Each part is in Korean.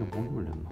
팔에 목이 물렸나?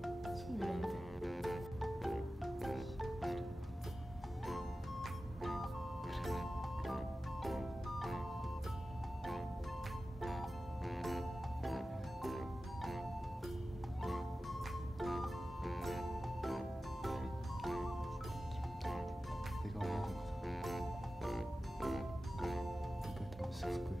손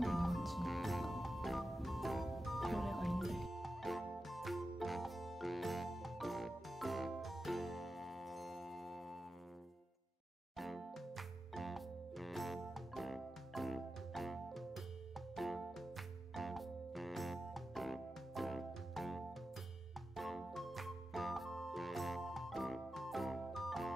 팔자는 나왔지.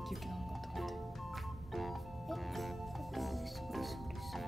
화면이 더 귀엽게 나온 것 같아. 그랬어 그랬어 그랬어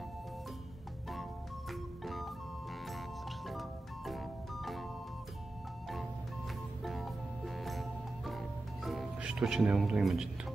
슈토츠 내용동이 만진다.